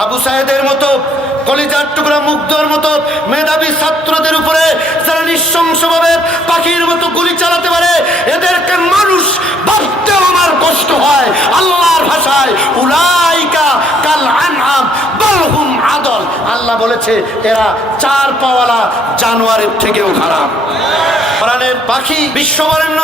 আবু সাহেদের মতো, কলিজার টুকরা মুগ্ধর মতো মেধাবী ছাত্রদের উপরে যারা নৃশংসভাবে পাখির মতো গুলি চালাতে পারে, এদেরকে মানুষ ভাবতেও আমার কষ্ট হয়। আল্লাহর ভাষায়, উলাইকা কাল আনআম বালহুম আদল। আল্লাহ বলেছে, এরা চার পাওয়ালা জানোয়ারের থেকেও খারাপ। প্রাণের পাখি বিশ্ববরেণ্য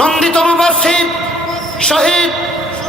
নন্দিত মুবাসির শহীদ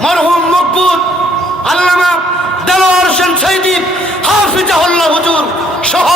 মরহুম মকবুত আল্লামা দেলোয়ার হোসেন সৈদিন হাফিজাহুল্লাহ হুজুর সহ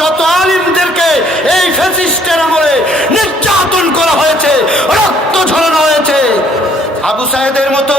যত আলিমদেরকে এই ফ্যাসিস্টের আমলে নির্যাতন করা হয়েছে, রক্ত ঝরানো হয়েছে। আবু সাহেদের মতো,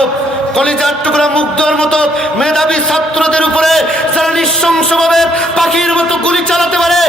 কলিজার টুকরা মুগ্ধর মতো মেধাবী ছাত্রদের উপরে যারা নৃশংসভাবে পাখির মতো গুলি চালাতে পারে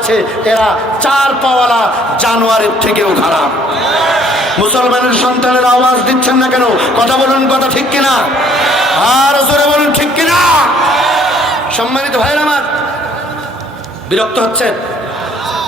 বলেছে এরা চার পাওয়ালা জানোয়ারের থেকেও খারাপ। মুসলমানের সন্তানের আওয়াজ দিচ্ছেন না কেন? কথা বলুন, কথা ঠিক কিনা? আর জোরে বলুন, ঠিক কিনা? সম্মানিত ভাইয়ের আমার, বিরক্ত হচ্ছেন?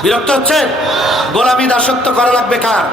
বিরক্ত হচ্ছেন? গোলামি দাসত্ব করা লাগবে কার?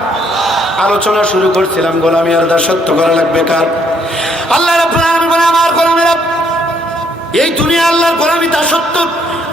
আলোচনা শুরু করছিলাম, গোলামি আর দাসত্ব করা লাগবে কার? আল্লাহ আমার গোলামেরা, এই দুনিয়া আল্লাহর গোলামি দাসত্ব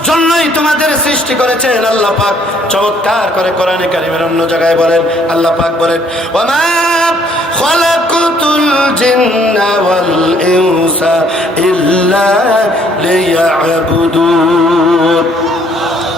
জন্যই তোমাদের সৃষ্টি করেছেন আল্লাহ পাক। চমৎকার করে কোরআনে কারিমের অন্য জায়গায় বলেন, আল্লাহ পাক বলেন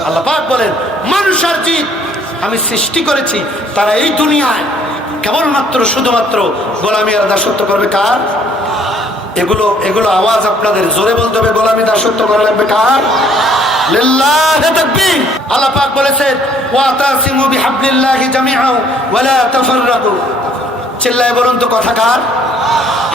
আল্লাহ পাক বলেন, মানুষ আর আমি সৃষ্টি করেছি, তারা এই দুনিয়ায় কেবলমাত্র শুধুমাত্র গোলামি আর দাসত্ব করবে কার? এগুলো এগুলো আওয়াজ আপনাদের জোরে বলতে হবে, গোলামি দাসত্ব করা লাগবে কার?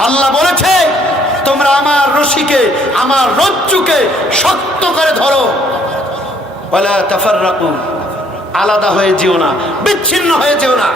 আল্লাহ বলেছে, তোমরা আমার রশিকে, আমার রজ্জুকে শক্ত করে ধরো। আলাদা হয়ে যেও না, বিচ্ছিন্ন হয়ে যেও না।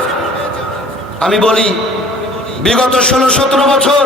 আমি বলি, বিগত ষোলো, সতেরো বছর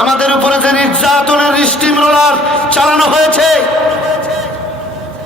আমাদের উপরে যে নির্যাতনের স্টিম রোলার চালানো হয়েছে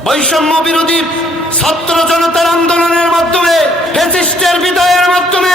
বৈষম্য বিরোধী ছাত্র জনতার আন্দোলনের মাধ্যমে ফেসিস্টের বিজয়ের মাধ্যমে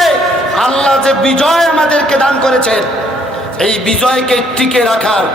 আল্লাহ যে বিজয় আমাদেরকে দান করেছেন, এই বিজয়কে টিকে রাখার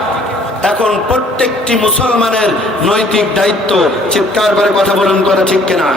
এখন প্রত্যেকটি মুসলমানের নৈতিক দায়িত্ব চিৎকার করে কথা বলুন, কথা ঠিক কিনা?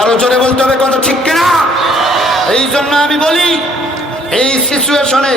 আরও জোরে বলতে হবে, কথা ঠিক কিনা? এই জন্য আমি বলি, এই সিচুয়েশনে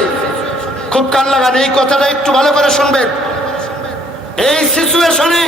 খুব কান লাগান, এই কথাটা একটু ভালো করে শুনবেন। এই সিচুয়েশনে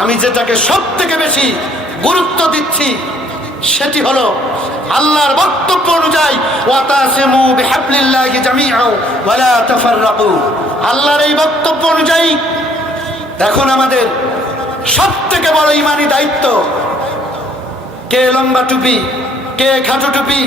আমি যেটাকে সব থেকে বেশি গুরুত্ব দিচ্ছি, সেটি হলো আল্লাহর বক্তব্য অনুযায়ী আল্লাহর এই বক্তব্য অনুযায়ী এখন আমাদের সব থেকে বড় ইমানি দায়িত্ব, কে লম্বা টুপি, কে খাটো টুপি,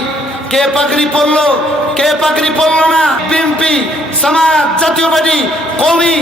কে পাগড়ি পরলো, কে পাগড়ি পরলো না, বিএনপি, সমাজ জাতীয় পার্টি কমি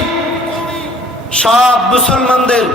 সব মুসলমানদের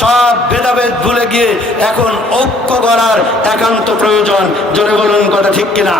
সব ভেদাভেদ ভুলে গিয়ে এখন ঐক্য করার একান্ত প্রয়োজন। জোরে বলুন কথা ঠিক কিনা?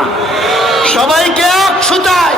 সবাইকে এক সুতায়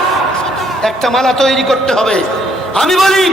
একটা মালা তৈরি করতে হবে। আমি বলি,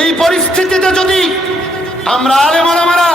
এই পরিস্থিতিতে যদি আমরা আলেমরা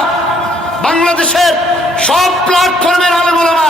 বাংলাদেশের সব প্ল্যাটফর্মের আলেমরা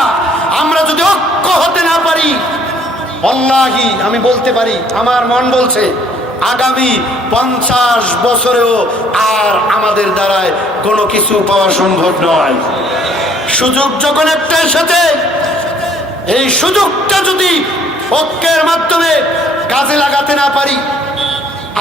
আমরা যদি ঐক্য হতে না পারি অল্লাহি আমি বলতে পারি, আমার মন বলছে আগামী পঞ্চাশ বছরেও আর আমাদের দ্বারায় কোনো কিছু পাওয়া সম্ভব নয়। সুযোগ যখন একটা এসেছে, এই সুযোগটা যদি ঐক্যের মাধ্যমে কাজে লাগাতে না পারি,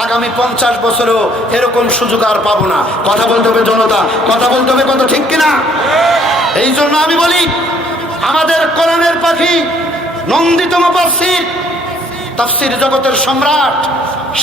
আগামী পঞ্চাশ বছরেও এরকম সুযোগ আর পাবো না। কথা বলতে হবে জনতা, কথা বলতে হবে কত ঠিক কিনা? এই জন্য আমি বলি, আমাদের কোরআনের পাখি নন্দিতম মুফাসসির তাফসির জগতের সম্রাট,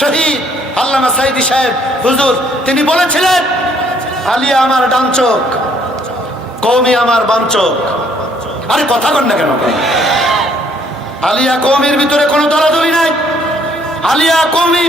শহীদ আল্লামা সাইদি সাহেব। হুজুর, তিনি বলেছিলেন, আলিয়া আমার ডান চোখ কৌমি আমার বাম আরে কথা কন না কেন? আলিয়া কৌমির ভিতরে কোনো দলাদলি নাই। আলিয়া কৌমি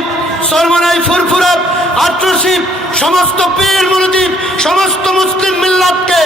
সর্বনাই ফুরফুরত আট্রসিপ সমস্ত পীর মুরুদ্দিন সমস্ত মুসলিম মিল্লাতকে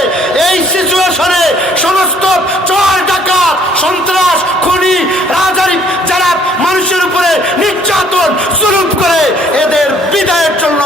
এই সিচুয়েশনে সমস্ত চর, ডাকাত, সন্ত্রাস, খুনি, রাজারি যারা মানুষের উপরে নির্যাতন, জুলুম করে, এদের বিদায়ের জন্য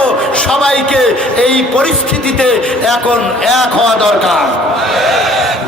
সবাইকে এই পরিস্থিতিতে এখন এক হওয়া দরকার।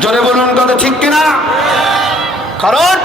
জোরে বলুন, কথা ঠিক কিনা? কারণ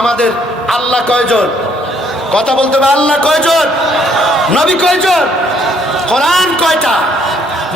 আমাদের আল্লাহ কয়জন? কথা বলতে হবে, আল্লাহ কয়জন? নবী কয়জন?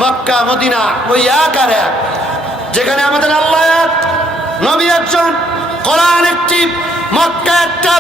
মক্কা, মদিনা, ওই এক আর এক। যেখানে আমাদের আল্লাহ নবী একজন, কোরআন একটি, মক্কা একটা,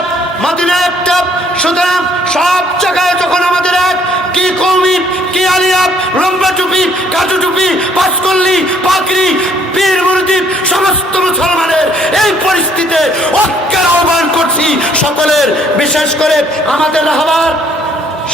মদিনা একটা। সুতরাং সব জায়গায় যখন আমাদের এক, কি কৌমি, কি আলিয়াব লম্বা টুপি, কাজু টুপি, পাঁচকল্লি পাকড়ি পীর মুরদিব সমস্ত মুসলমানের এই পরিস্থিতিতে ঐক্যের আহ্বান করছি সকলের। বিশেষ করে আমাদের রাহবার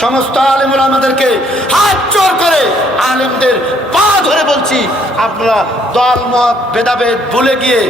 সমস্ত আলেমুল আমাদেরকে হাত জোর করে আলেমদের পা ধরে বলছি, আপনারা দল, মত, ভেদাভেদ ভুলে গিয়ে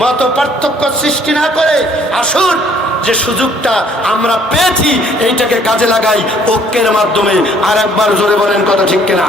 মত পার্থক্য সৃষ্টি না করে আসুন, যে সুযোগটা আমরা পেয়েছি, এইটাকে কাজে লাগাই, ঐক্যের মাধ্যমে আর একবার জোরে বলেন কথা ঠিক কিনা?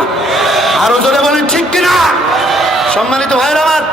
আরও জোরে বলেন ঠিক কিনা? সম্মানিত ভাইয়ের আমার,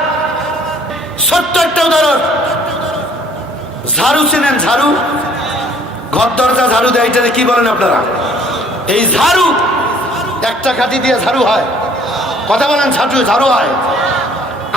ছোট্ট একটা উদাহরণ। ঝাড়ু চেনেন ঝাড়ু? ঘর দরজা ঝাড়ু দেয় এটাতে কি বলেন আপনারা? এই ঝাড়ু, একটা কাঠি দিয়ে ঝাড়ু হয়। কথা বলেন ঝাড়ু ঝাড়ু হয়।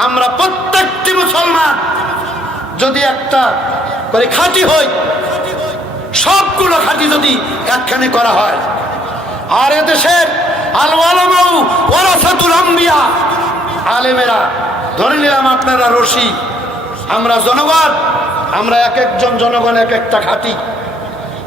আমরা প্রত্যেকটি মুসলমান, যদি একটা করে খাঁটি হই, সবগুলো খাঁটি যদি একখানে করা হয়। আর ওয়ারাসাতুল আম্বিয়া, আলেমেরা, ধরে নিলাম আপনারা রশি, আমরা জনগণ, আমরা এক একজন জনগণ এক একটা খাঁটি।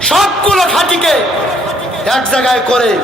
সবগুলো খাঁটিকে এক জায়গায় করে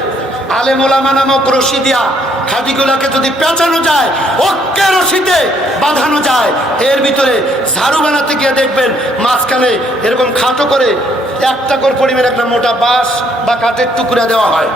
আলেমোলামা নামক রশি দিয়া খাঁটিগুলোকে যদি পেঁচানো যায় ঐক্যের রশিতে বাঁধানো যায়, এর ভিতরে ঝাড়ু বানাতে গিয়ে দেখবেন মাঝখানে এরকম খাটো করে একটা করে পরিমাণ একটা মোটা বাঁশ বা কাঠের টুকরা দেওয়া হয়।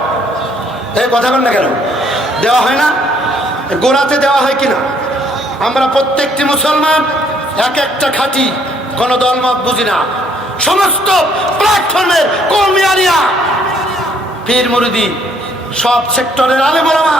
এই কথা বল না কেন? দেওয়া হয় না? গোড়াতে দেওয়া হয় কিনা? আমরা প্রত্যেকটি মুসলমান এক একটা খাঁটি কোনো দলমত বুঝি না। সমস্ত প্ল্যাটফর্মের কর্মীয়ারিয়া পীর মুরুদি সব সেক্টরের আলে বলামা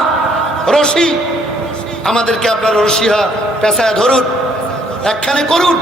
রশি, আমাদেরকে আপনার রশিহা পেশায় ধরুন, একখানে করুন।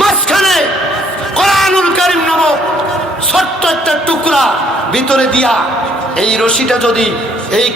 মাঝখানে কোরআনুল করিম নামক ছোট্ট একটা টুকরা ভিতরে দিয়া এই রশিটা যদি, এই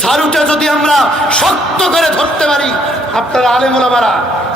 সারুটা যদি আমরা শক্ত করে ধরতে পারি আপনারা আলেমোলামারা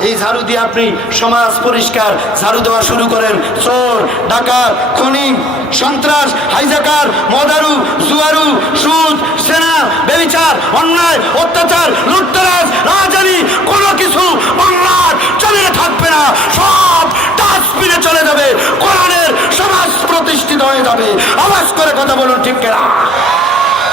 এই ঝাড়ু দিয়ে আপনি সমাজ পরিষ্কার ঝাড়ু দেওয়া শুরু করেন। চোর, ডাকাত, খনি, সন্ত্রাস, হাইজাকার, মদারু, জুয়ারু, সুদ, সেনা, বেবিচার, অন্যায়, অত্যাচার, লুটতরাজ, রাজানি, কোনো কিছু বাংলার চলে থাকবে না। সব ডাস্টবিনে চলে যাবে। কোরআনের সমাজ প্রতিষ্ঠিত হয়ে যাবে। আওয়াজ করে কথা বলুন, ঠিক কেনা?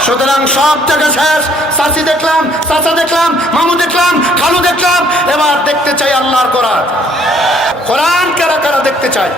সুতরাং সব থেকে শেষ চাষি দেখলাম চাচা দেখলাম, মামু দেখলাম, খালু দেখলাম, এবার দেখতে চাই আল্লাহর কোরআন। কোরআন কারা কারা দেখতে চাই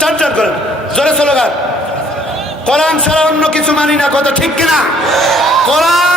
চার চার করেন, জোরে স্লোগান। কোরআন ছাড়া অন্য কিছু মানি না, কথা ঠিক কিনা? কোরআনের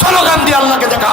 স্লোগান দিয়ে আল্লাহকে দেখা